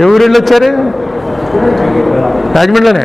ఏ ఊరు వెళ్ళి వచ్చారు? రాజమండ్రిలోనే?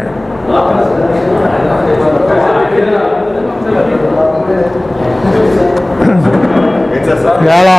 ఇవాళ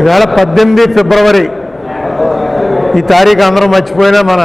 ఇవాళ పద్దెనిమిది ఫిబ్రవరి. ఈ తారీఖు అందరూ మర్చిపోయినా మన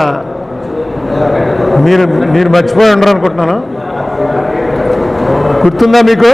మీరు మీరు మర్చిపోయి ఉండరు అనుకుంటున్నాను గుర్తుందా మీకు?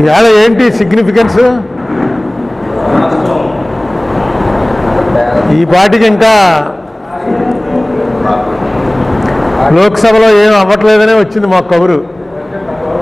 ఇవాళ ఏంటి సిగ్నిఫికెన్స్ ఈ పాటికి ఇంకా లోక్సభలో ఏం అవ్వట్లేదనే వచ్చింది మా కబురు.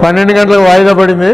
పన్నెండు గంటలకు వాయిదా పడింది.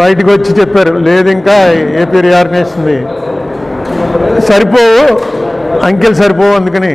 బయటకు వచ్చి చెప్పారు లేదు ఇంకా ఏపీ రియార్గనైజేషన్ది సరిపోవు అంకెలు సరిపోవు అందుకని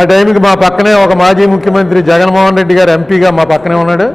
ఆ టైంకి మా పక్కనే ఒక మాజీ ముఖ్యమంత్రి జగన్మోహన్ రెడ్డి గారు ఎంపీగా మా పక్కనే ఉన్నాడు.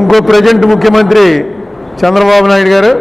ఇంకో ప్రజెంట్ ముఖ్యమంత్రి చంద్రబాబు నాయుడు గారు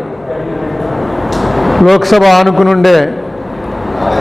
లోక్సభ ఆనుకుని ఉండే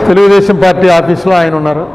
తెలుగుదేశం పార్టీ ఆఫీస్లో ఆయన ఉన్నారు.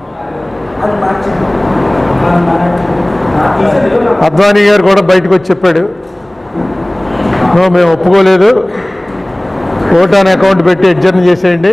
అద్వానీ గారు కూడా బయటకు వచ్చి చెప్పాడు. మేము ఒప్పుకోలేదు. ఓటాన్ అకౌంట్ పెట్టి అడ్జర్న్ చేసేయండి.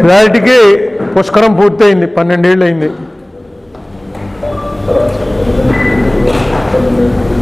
ఇవాటికి పుష్కరం పూర్తయింది పన్నెండేళ్ళు అయింది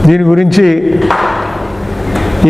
దీని గురించి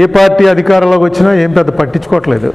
ఏ పార్టీ అధికారంలోకి వచ్చినా ఏం పెద్ద పట్టించుకోవట్లేదు.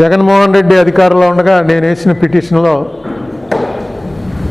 జగన్మోహన్ రెడ్డి అధికారంలో ఉండగా నేను వేసిన పిటిషన్లో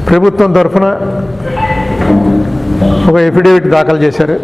ప్రభుత్వం తరఫున ఒక ఎఫిడేవిట్ దాఖలు చేశారు.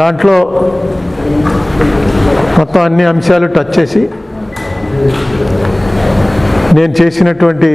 దాంట్లో మొత్తం అన్ని అంశాలు టచ్ చేసి నేను చేసినటువంటి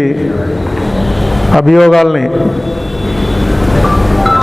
అభియోగాల్ని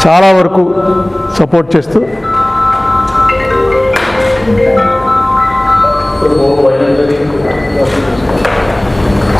చాలా వరకు సపోర్ట్ చేస్తూ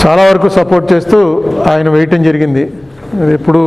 చాలా వరకు సపోర్ట్ చేస్తూ ఆయన వేయటం జరిగింది. అది ఎప్పుడు?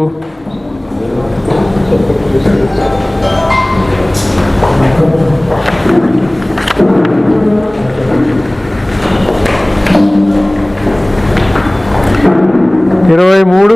ఇరవై మూడు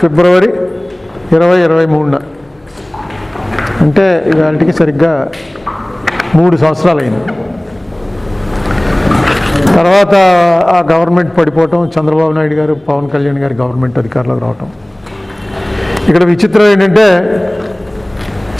ఫిబ్రవరి ఇరవై ఇరవై మూడున. అంటే ఇవాళకి సరిగ్గా మూడు సంవత్సరాలు అయింది తర్వాత ఆ గవర్నమెంట్ పడిపోవటం చంద్రబాబు నాయుడు గారు పవన్ కళ్యాణ్ గారు గవర్నమెంట్ అధికారంలోకి రావటం. ఇక్కడ విచిత్రం ఏంటంటే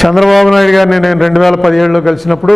చంద్రబాబు నాయుడు గారిని నేను రెండు వేల పదిహేడులో కలిసినప్పుడు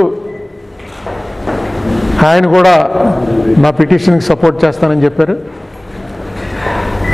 ఆయన కూడా నా పిటిషన్కి సపోర్ట్ చేస్తానని చెప్పారు.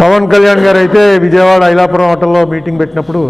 పవన్ కళ్యాణ్ గారు అయితే విజయవాడ ఐలాపురం హోటల్లో మీటింగ్ పెట్టినప్పుడు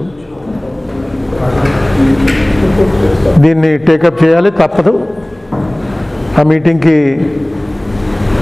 దీన్ని టేకప్ చేయాలి తప్పదు. ఆ మీటింగ్కి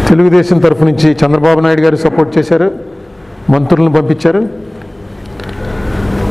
తెలుగుదేశం తరఫు నుంచి చంద్రబాబు నాయుడు గారు సపోర్ట్ చేశారు మంత్రులను పంపించారు.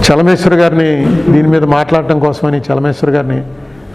చలమేశ్వర్ గారిని దీని మీద మాట్లాడటం కోసమని చలమేశ్వర్ గారిని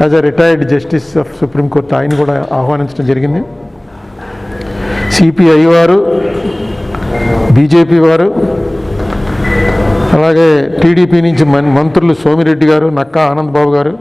as a retired justice of Supreme Court ఆయన కూడా ఆహ్వానించడం జరిగింది. సిపిఐ వారు బీజేపీ వారు అలాగే టీడీపీ నుంచి మన్ మంత్రులు సోమిరెడ్డి గారు నక్కా ఆనందబాబు గారు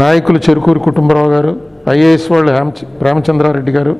నాయకులు చెరుకూరు కుటుంబరావు గారు ఐఏఎస్ వాళ్ళు హేమ రామచంద్రారెడ్డి గారు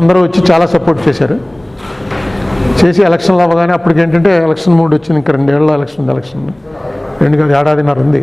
అందరూ వచ్చి చాలా సపోర్ట్ చేశారు. చేసి ఎలక్షన్లు అవ్వగానే అప్పటికి ఏంటంటే ఎలక్షన్ మూడు వచ్చింది ఇంకా రెండేళ్ళ ఎలక్షన్ ఎలక్షన్ రెండు కాదు ఏడాదిన్నర ఉంది.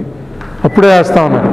అప్పుడే వేస్తా ఉన్నాను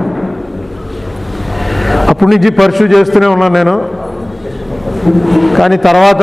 అప్పటి నుంచి పర్సూ చేస్తూనే ఉన్నాను నేను. కానీ తర్వాత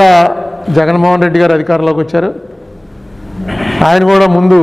జగన్మోహన్ రెడ్డి గారు అధికారంలోకి వచ్చారు. ఆయన కూడా ముందు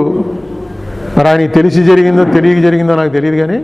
మరి ఆయన తెలిసి జరిగిందో తెలియక జరిగిందో నాకు తెలియదు కానీ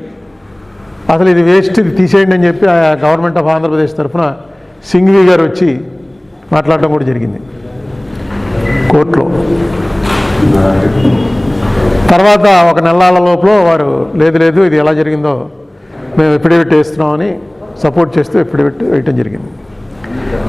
అసలు ఇది వేస్ట్ ఇది తీసేయండి అని చెప్పి ఆ గవర్నమెంట్ ఆఫ్ ఆంధ్రప్రదేశ్ తరఫున సింఘ్వి గారు వచ్చి మాట్లాడటం కూడా జరిగింది కోర్టులో. తర్వాత ఒక నెలల లోపల వారు లేదు లేదు ఇది ఎలా జరిగిందో మేము ఎఫిడేవిట్ వేస్తున్నామని సపోర్ట్ చేస్తూ ఎఫిడేవిట్ వేయటం జరిగింది.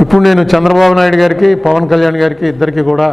ఇప్పుడు నేను చంద్రబాబు నాయుడు గారికి పవన్ కళ్యాణ్ గారికి ఇద్దరికి కూడా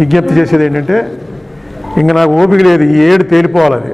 విజ్ఞప్తి చేసేది ఏంటంటే ఇంక నాకు ఓపిక లేదు ఈ ఏడు తేలిపోవాలి అది.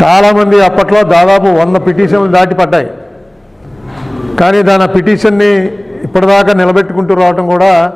చాలామంది అప్పట్లో దాదాపు వంద పిటిషన్లు దాటి పడ్డాయి. కానీ దాని ఆ పిటిషన్ని ఇప్పటిదాకా నిలబెట్టుకుంటూ రావటం కూడా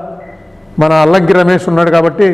మన అల్లంకి రమేష్ ఉన్నాడు కాబట్టి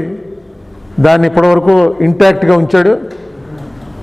దాన్ని ఇప్పటివరకు ఇంటాక్ట్గా ఉంచాడు.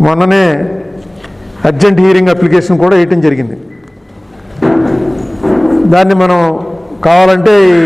మొన్ననే అర్జెంట్ హీరింగ్ అప్లికేషన్ కూడా వేయటం జరిగింది. దాన్ని మనం కావాలంటే ఈ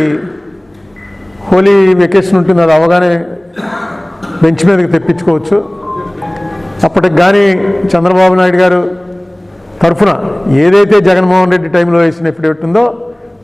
హోలీ వెకేషన్ ఉంటుంది అది అవగానే బెంచ్ మీదకి తెప్పించుకోవచ్చు. అప్పటికి కానీ చంద్రబాబు నాయుడు గారు తరఫున ఏదైతే జగన్మోహన్ రెడ్డి టైంలో వేసిన ఎఫిడేవిట్ ఉందో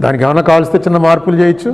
దానికి ఏమైనా కావాల్స్తే చిన్న మార్పులు చేయొచ్చు.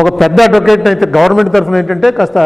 ఒక పెద్ద అడ్వకేట్ని అయితే గవర్నమెంట్ తరఫున ఏంటంటే కాస్త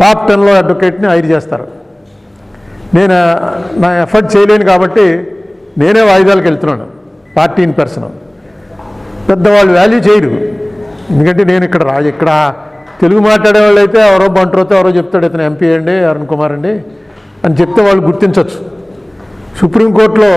టాప్ టెన్లో అడ్వకేట్ని హైర్ చేస్తారు. నేను నా ఎఫర్ట్ చేయలేను కాబట్టి నేనే వాయిదాలకు వెళ్తున్నాను పార్టీ ఇన్ పర్సన్ పెద్దవాళ్ళు వాల్యూ చేయరు. ఎందుకంటే నేను ఇక్కడ రా ఇక్కడ తెలుగు మాట్లాడే వాళ్ళు అయితే ఎవరో బంట్రోతో ఎవరో చెప్తాడు ఇతను ఎంపీ అండి అరుణ్ కుమార్ అండి అని చెప్తే వాళ్ళు గుర్తించవచ్చు సుప్రీంకోర్టులో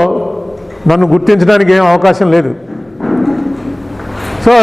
నన్ను గుర్తించడానికి ఏం అవకాశం లేదు. సో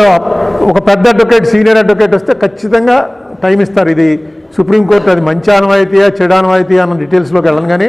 ఒక పెద్ద అడ్వకేట్ సీనియర్ అడ్వకేట్ వస్తే ఖచ్చితంగా టైం ఇస్తారు. ఇది సుప్రీంకోర్టు అది మంచి ఆనవాయితీయా చెడు ఆనవాయితీయా అన్న డీటెయిల్స్లోకి వెళ్ళను కానీ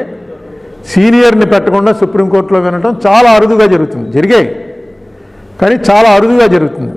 సీనియర్ని పెట్టకుండా సుప్రీంకోర్టులో వినటం చాలా అరుదుగా జరుగుతుంది. జరిగాయి. కానీ చాలా అరుదుగా జరుగుతుంది.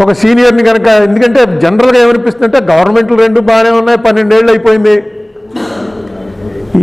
ఒక సీనియర్ని కనుక ఎందుకంటే జనరల్గా ఏమనిపిస్తుందంటే గవర్నమెంట్లు రెండు బాగానే ఉన్నాయి పన్నెండేళ్ళు అయిపోయింది.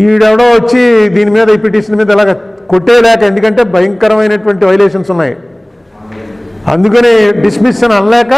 ఈడెవడో వచ్చి దీని మీద ఈ పిటిషన్ మీద ఇలాగ కొట్టేయలేక ఎందుకంటే భయంకరమైనటువంటి వైలేషన్స్ ఉన్నాయి. అందుకని డిస్మిస్ అని అనలేక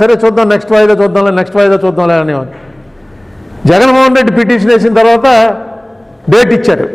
సరే చూద్దాం నెక్స్ట్ వాయిదా చూద్దాంలే నెక్స్ట్ వాయిదా చూద్దాంలే అనేవాడు జగన్మోహన్ రెడ్డి పిటిషన్ వేసిన తర్వాత డేట్ ఇచ్చారు.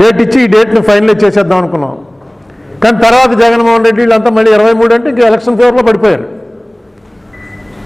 డేట్ ఇచ్చి ఈ డేట్ని ఫైనలైజ్ చేసేద్దాం అనుకున్నాం. కానీ తర్వాత జగన్మోహన్ రెడ్డి వీళ్ళంతా మళ్ళీ ఇరవై మూడు అంటే ఇంకా ఎలక్షన్ ఫేవర్లో పడిపోయారు.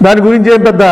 దాని గురించి ఏం పెద్ద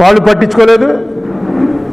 వాళ్ళు పట్టించుకోలేదు.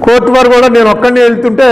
కోర్టు వారు కూడా నేను ఒక్కడిని వెళ్తుంటే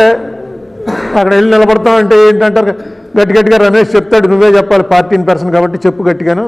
అక్కడ వెళ్ళి నిలబడతామంటే ఏంటంటారు? గట్టి గట్టిగా రమేష్ చెప్తాడు నువ్వే చెప్పాలి పార్టీ ఇన్ పర్సన్ కాబట్టి చెప్పు గట్టిగాను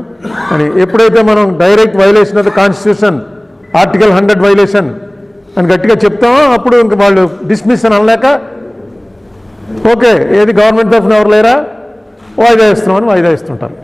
అని. ఎప్పుడైతే మనం direct violation of the constitution article hundred violation అని గట్టిగా చెప్తామో అప్పుడు ఇంక వాళ్ళు డిస్మిస్ అని అనలేక ఓకే ఏది గవర్నమెంట్ తరఫున ఎవరు లేరా? వాయిదా ఇస్తున్నామని వాయిదా ఇస్తుంటారు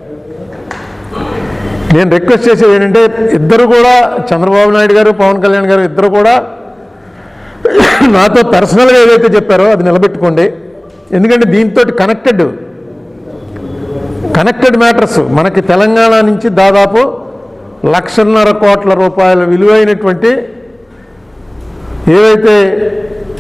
నేను రిక్వెస్ట్ చేసేది ఏంటంటే ఇద్దరు కూడా చంద్రబాబు నాయుడు గారు పవన్ కళ్యాణ్ గారు ఇద్దరు కూడా నాతో పర్సనల్గా ఏదైతే చెప్పారో అది నిలబెట్టుకోండి. ఎందుకంటే దీంతో కనెక్టెడ్ కనెక్టెడ్ మ్యాటర్స్ మనకి తెలంగాణ నుంచి దాదాపు లక్షన్నర కోట్ల రూపాయల విలువైనటువంటి ఏవైతే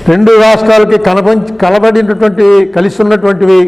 రెండు రాష్ట్రాలకి కనపంచి కలబడినటువంటి కలిసి ఉన్నటువంటివి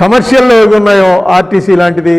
కమర్షియల్లో ఏవి ఉన్నాయో ఆర్టీసీ లాంటిది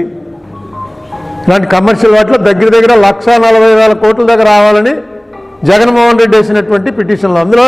ఇలాంటి కమర్షియల్ వాటిలో దగ్గర దగ్గర లక్ష నలభై వేల కోట్ల దగ్గర రావాలని జగన్మోహన్ రెడ్డి వేసినటువంటి పిటిషన్లు. అందులో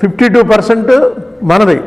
ఫిఫ్టీ టూ పర్సెంట్ మనది.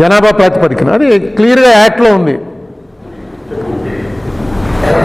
జనాభా ప్రాతిపదికన. అది క్లియర్గా యాక్ట్లో ఉంది.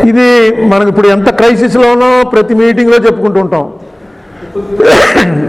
ఇది మనకి ఇప్పుడు ఎంత క్రైసిస్లో ఉన్నామో ప్రతి మీటింగ్లో చెప్పుకుంటూ ఉంటాం.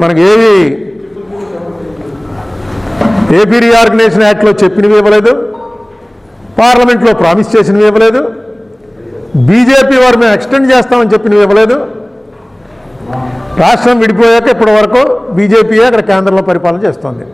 మనకి ఏది ఏపీ రీఆర్గనైజేషన్ యాక్ట్లో చెప్పినవి ఇవ్వలేదు. పార్లమెంట్లో ప్రామిస్ చేసినవి ఇవ్వలేదు. బీజేపీ వారు మేము ఎక్స్టెండ్ చేస్తామని చెప్పినవి ఇవ్వలేదు. రాష్ట్రం విడిపోయాక ఇప్పటి వరకు బీజేపీయే అక్కడ కేంద్రంలో పరిపాలన చేస్తోంది.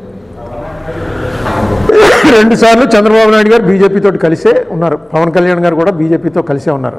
రెండుసార్లు చంద్రబాబు నాయుడు గారు బీజేపీతో కలిసే ఉన్నారు. పవన్ కళ్యాణ్ గారు కూడా బీజేపీతో కలిసే ఉన్నారు.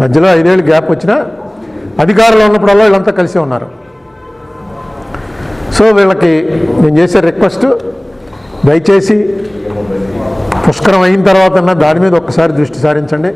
మధ్యలో ఐదేళ్ళు గ్యాప్ వచ్చినా అధికారంలో ఉన్నప్పుడల్లా వీళ్ళంతా కలిసే ఉన్నారు. సో వీళ్ళకి నేను చేసే రిక్వెస్ట్ దయచేసి పుష్కరం అయిన తర్వాత దాని మీద ఒక్కసారి దృష్టి సారించండి.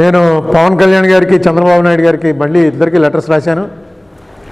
నేను పవన్ కళ్యాణ్ గారికి చంద్రబాబు నాయుడు గారికి మళ్ళీ ఇద్దరికి లెటర్స్ రాశాను.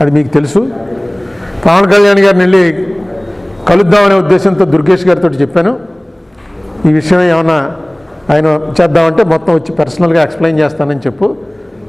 అది మీకు తెలుసు. పవన్ కళ్యాణ్ గారిని వెళ్ళి కలుద్దామనే ఉద్దేశంతో దుర్గేష్ గారితో చెప్పాను. ఈ విషయం ఏమన్నా ఆయన చేద్దామంటే మొత్తం వచ్చి పర్సనల్గా ఎక్స్ప్లెయిన్ చేస్తానని చెప్పు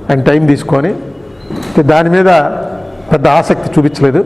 ఆయన టైం తీసుకొని. దాని మీద పెద్ద ఆసక్తి చూపించలేదు.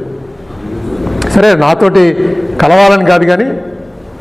సరే నాతోటి కలవాలని కాదు కానీ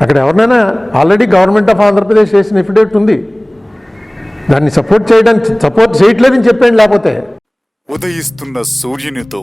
అక్కడ ఎవరినైనా ఆల్రెడీ గవర్నమెంట్ ఆఫ్ ఆంధ్రప్రదేశ్ చేసిన ఎఫిడేవిట్ ఉంది. దాన్ని సపోర్ట్ చేయడానికి సపోర్ట్ చేయట్లేదని చెప్పండి లేకపోతే. ఉదయిస్తున్న సూర్యునితో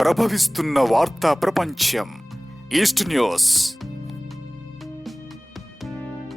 ప్రభవిస్తున్న వార్తా ప్రపంచం ఈస్ట్ న్యూస్.